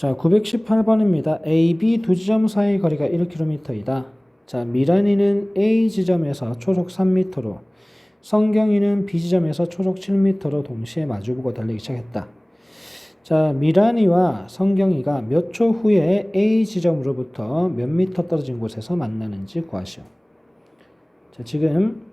자, 918번입니다. A, B 두 지점 사이 거리가 1km이다. 자, 미란이는 A 지점에서 초속 3m로, 성경이는 B 지점에서 초속 7m로 동시에 마주보고 달리기 시작했다. 자, 미란이와 성경이가 몇 초 후에 A 지점으로부터 몇 미터 떨어진 곳에서 만나는지 구하시오. 자, 지금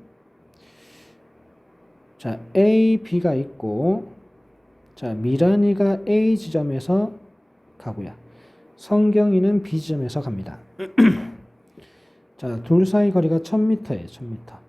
자, A, B가 있고 자, 미란이가 A 지점에서 가고요. 성경이는 B 지점에서 갑니다. 자, 둘 사이 거리가 1000m예요. 1000m.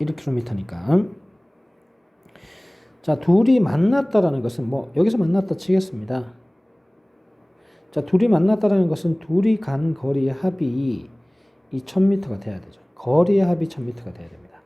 1km니까. 자, 둘이 만났다라는 것은 뭐 여기서 만났다 치겠습니다. 자, 둘이 만났다라는 것은 둘이 간 거리의 합이 이 1000m가 돼야 되죠. 거리의 합이 1000m가 돼야 됩니다.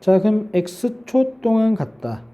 자, 그럼 x초 동안 갔다.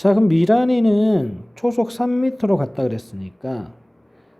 자, 그럼 미란이는 초속 3m로 갔다 그랬으니까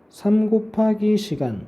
3 곱하기 시간.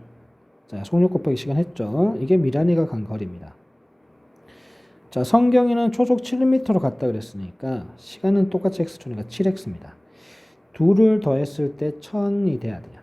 자, 속력 곱하기 시간 했죠. 이게 미란이가 간 거리입니다. 자, 성경이는 초속 7m로 갔다 그랬으니까 시간은 똑같이 x초니까 7x입니다. 둘을 더했을 때 1000이 돼야 돼요.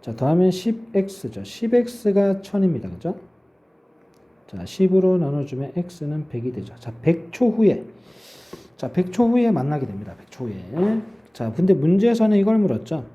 자, 더하면 10x죠. 10x가 1000입니다. 그죠? 자, 10으로 나눠주면 x는 100이 되죠. 자, 100초 후에 자, 100초 후에 만나게 됩니다. 100초 후에. 자, 근데 문제에서는 이걸 물었죠.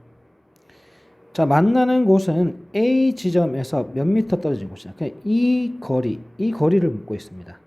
자, 만나는 곳은 A 지점에서 몇 미터 떨어진 곳이냐. 그냥 이 거리, 이 거리를 묻고 있습니다.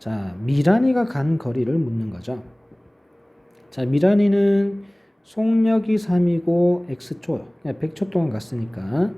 자, 미란이가 간 거리를 묻는 거죠. 자, 미란이는 속력이 3이고 x초, 그냥 100초 동안 갔으니까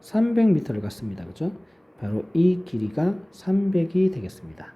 300m를 갔습니다. 그죠? 바로 이 길이가 300이 되겠습니다.